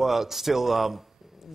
Well, still, I'm um,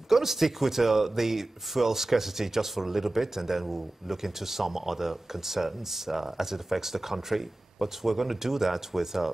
going to stick with uh, the fuel scarcity just for a little bit, and then we'll look into some other concerns uh, as it affects the country. But we're going to do that with uh,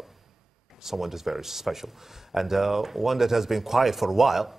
someone that's very special, and uh, one that has been quiet for a while.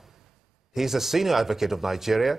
He's a senior advocate of Nigeria,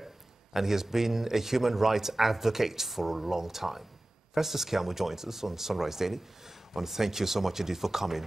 and he has been a human rights advocate for a long time. Festus Keyamo joins us on Sunrise Daily. I want to thank you so much indeed for coming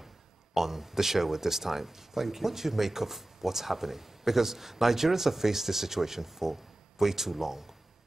on the show at this time. Thank you. What do you make of what's happening? Because Nigerians have faced this situation for way too long.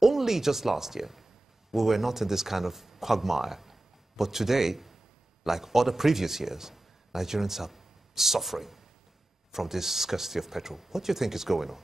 Only just last year, we were not in this kind of quagmire. But today, like all the previous years, Nigerians are suffering from this scarcity of petrol. What do you think is going on?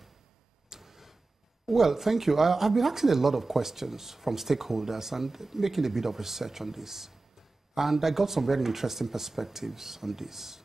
Well, thank you. I, I've been asking a lot of questions from stakeholders and making a bit of research on this. And I got some very interesting perspectives on this.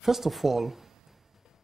First of all,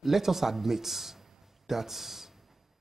let us admit that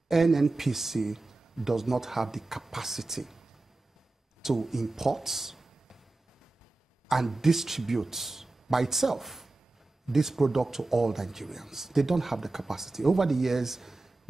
NNPC does not have the capacity to import and distribute by itself this product to all Nigerians. They don't have the capacity. Over the years,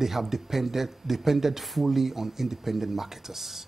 they have depended, depended fully on independent marketers.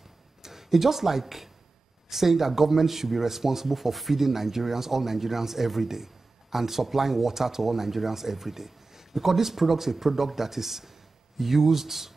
It's just like saying that government should be responsible for feeding Nigerians, all Nigerians every day, and supplying water to all Nigerians every day. Because this product is a product that is used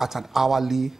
at an hourly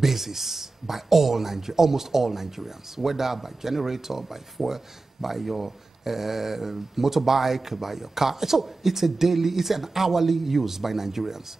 basis by all Niger- almost all Nigerians, whether by generator, by fuel, by your Uh, motorbike, by your car. So it's a daily, it's an hourly use by Nigerians.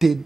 The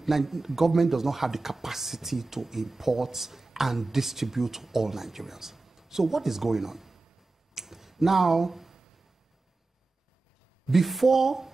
government does not have the capacity to import and distribute to all Nigerians. So what is going on? Now, before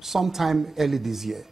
sometime early this year,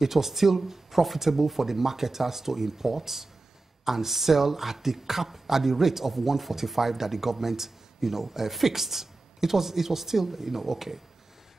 it was still profitable for the marketers to import and sell at the cap at the rate of 145 that the government, you know, uh, fixed. It was it was still you know okay.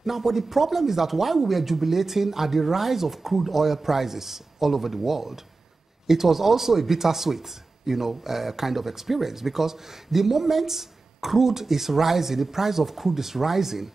Now, but the problem is that while we were jubilating at the rise of crude oil prices all over the world, it was also a bittersweet, you know, uh, kind of experience because the moment crude is rising, the price of crude is rising,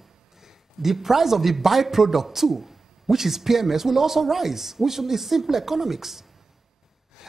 the price of the byproduct too, which is PMS, will also rise, which is simple economics.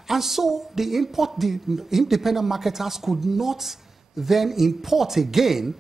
And so the import, the independent marketers could not then import again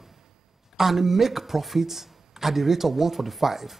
and make profits at the rate of 145.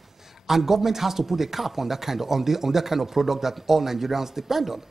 And government has to put a cap on that kind of on, the, on that kind of product that all Nigerians depend on.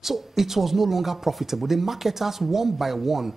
So it was no longer profitable. The marketers, one by one,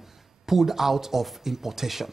pulled out of importation.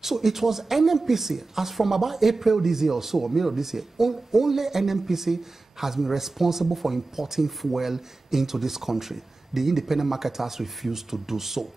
So it was NNPC, as from about April this year or so, or middle of this year, only NNPC has been responsible for importing fuel into this country. The independent marketers refused to do so.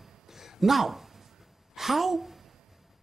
Now, how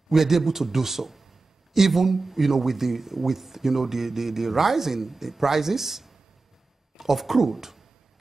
were they able to do so? Even, you know, with the, with, you know, the, the, the rise in the prices of crude,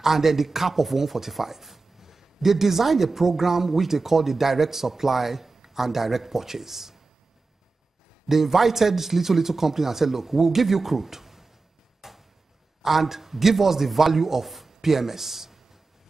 and then the cap of 145. They designed a program which they call the direct supply and direct purchase. They invited little, little companies and said, look, we'll give you crude and give us the value of PMS,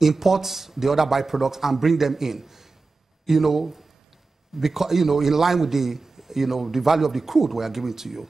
import the other byproducts and bring them in. You know, because, you know, in line with the, you know, the value of the crude we are giving to you.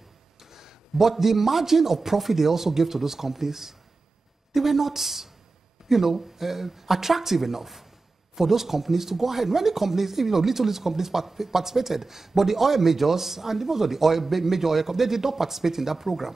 But the margin of profit they also gave to those companies, they were not you know, uh, attractive enough for those companies to go ahead. Many companies, you know, little, little companies participated, but the oil majors and most of the oil, major oil companies, they did not participate in that program.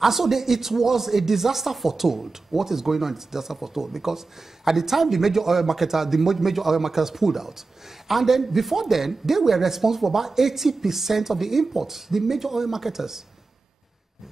And so they, it was a disaster foretold. What is going on is disaster foretold because at the time the major oil marketers, the major oil marketers pulled out. And then before then, they were responsible for about 80% of the imports, the major oil marketers.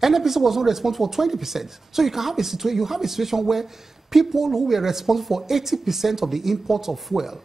NNPC was not responsible for 20%. So you can have a situation, you have a situation where people who were responsible for 80% of the imports of fuel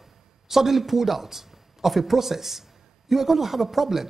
suddenly pulled out of a process. You are going to have a problem.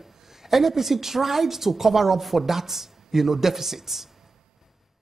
NNPC tried to cover up for that, you know, deficits.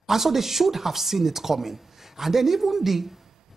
And so they should have seen it coming. And then even the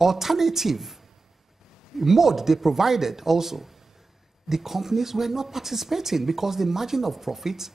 alternative mode they provided also, the companies were not participating because the margin of profit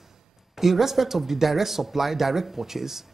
in respect of the direct supply, direct purchase,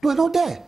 they were not there.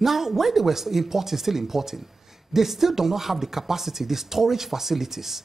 Now, when they were importing, still importing, they still do not have the capacity, the storage facilities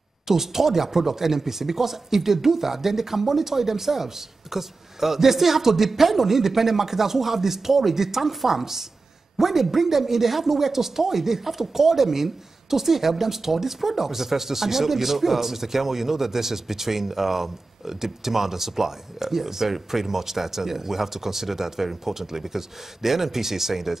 to store their product, NNPC, because if they do that, then they can monitor it themselves. Because uh, they still have to depend on independent marketers who have the storage, the tank farms. When they bring them in, they have nowhere to store it. They have to call them in to still help them store these products. Mr. Festus, and you, help so, them you know, uh. Mr. Keyamo, you know that this is between um, de- demand and supply. Uh, Yes. Very, pretty much that. And Yes. we have to consider that very importantly because the NNPC is saying that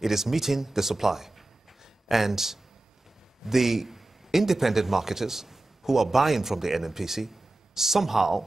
it is meeting the supply. And the independent marketers who are buying from the NNPC, somehow,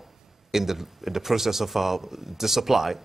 in the, in the process of uh, the supply,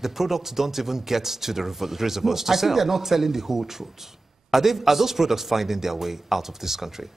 the products don't even get to the reservoirs to I sell. think they're not telling the whole truth. Are, they, are those products finding their way out of this country?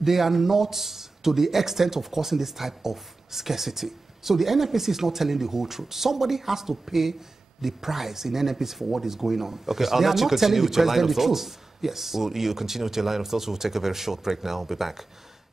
They are not to the extent of causing this type of scarcity. So the NNPC is not telling the whole truth. Somebody has to pay the price in NNPC for what is going on. Okay, I'll they let you continue with your line of thoughts. Yes. Will you continue with your line of thoughts? We'll take a very short break now. I'll be back.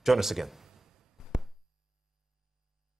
Join us again.